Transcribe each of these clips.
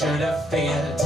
should have feared.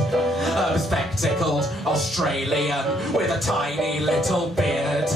A bespectacled Australian with a tiny little beard.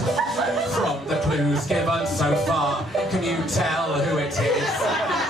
From the clues given so far, can you tell who it is?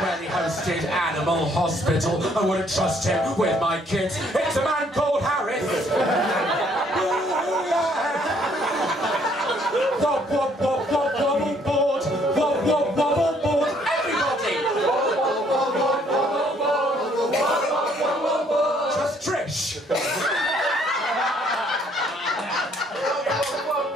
When he hosted Animal Hospital, I wouldn't trust him with my kids. It's a man called Harris.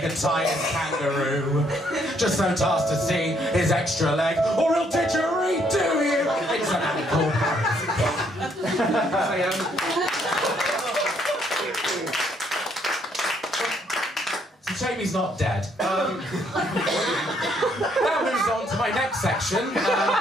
Could tie his kangaroo. Just don't ask to see his extra leg, or he'll didgeridoo you. It's an man he's not dead. Um, that moves on to my next section, uh,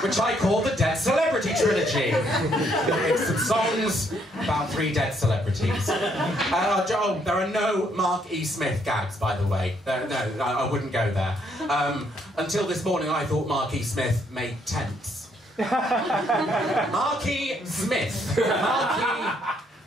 which I call the Dead Celebrity Trilogy. It's some songs about three dead celebrities. Uh, oh, there are no Mark E. Smith gags, by the way. There- no, I, I wouldn't go there. Um, until this morning, I thought Mark E. Smith made tents. Marky Smith. Marky.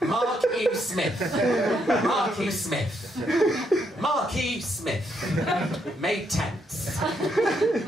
Mark E. Smith. Marky Smith. Marky Smith. Made tents.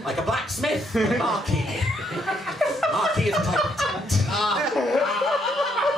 Like a blacksmith, but Marky. Marky is a type of tent.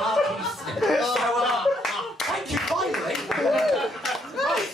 Marky Smith. So, uh, thank you, finally. Right.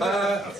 Uh,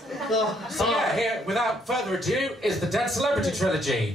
so yeah, here, without further ado, is the Dead Celebrity Trilogy.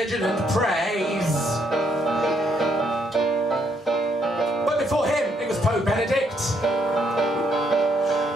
Religion and praise. But before him, it was Pope Benedict.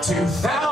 2005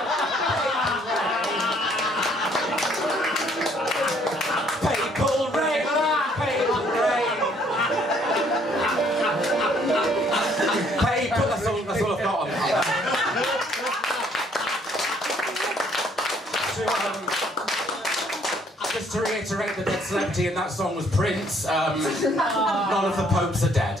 just to reiterate, the dead celebrity in that song was Prince. Um, none of the popes are dead.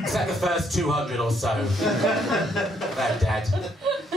Except the first 200 or so. They're dead.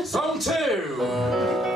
Song two.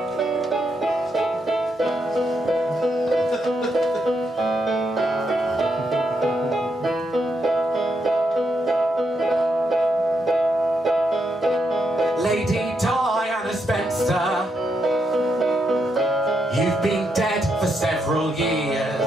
You've been dead for several years.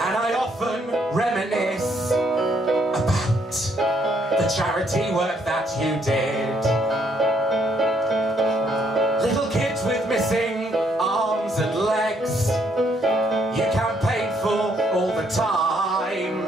And I often reminisce about the charity work that you did. Little kids with missing arms and legs, you campaigned for all the time.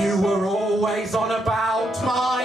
You were always on about mines.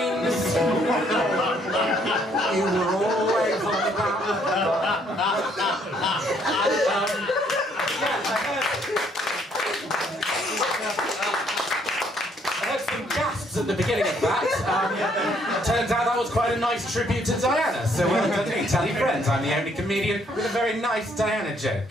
At the beginning of that. Um, turns out that was quite a nice tribute to Diana. So well done to you. Tell your friends I'm the only comedian with a very nice Diana joke.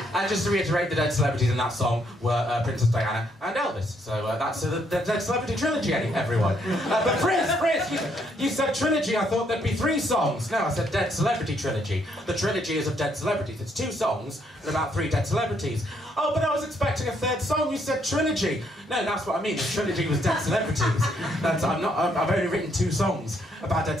And just to reiterate, the dead celebrities in that song were uh, Princess Diana and Elvis. So uh, that's uh, the, the Dead Celebrity Trilogy, everyone. Uh, but Prince, Chris, you, you said trilogy. I thought there'd be three songs. No, I said Dead Celebrity Trilogy. The trilogy is of dead celebrities. It's two songs and about three dead celebrities. Oh, but I was expecting a third song. You said trilogy. No, that's what I mean. The trilogy was dead celebrities. That's, I'm not. I've I've only written two songs about dead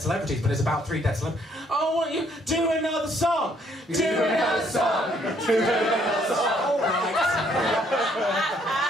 celebrities, but it's about three dead celebrities. Oh, what you do another song? Do another song. Do another song. All right.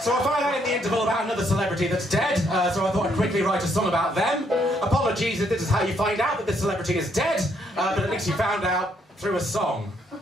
So I found out in the interval about another celebrity that's dead, uh, so I thought I'd quickly write a song about them. Apologies if this is how you find out that this celebrity is dead, uh, but at least you found out through a song.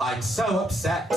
I'm so upset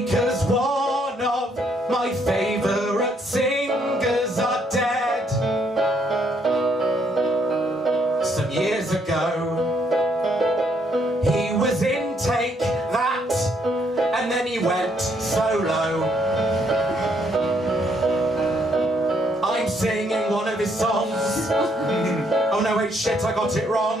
Oh no, wait, shit, I got it wrong.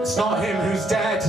It's not him who's dead.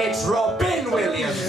It's Robin Williams.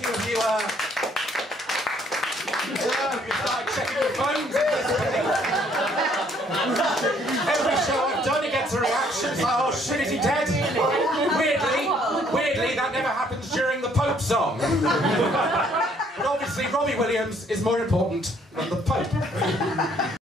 you, you, yeah, you started checking your phones. Every show I've done, it gets a reaction. Oh shit, is he dead? Williams is more important than the Pope.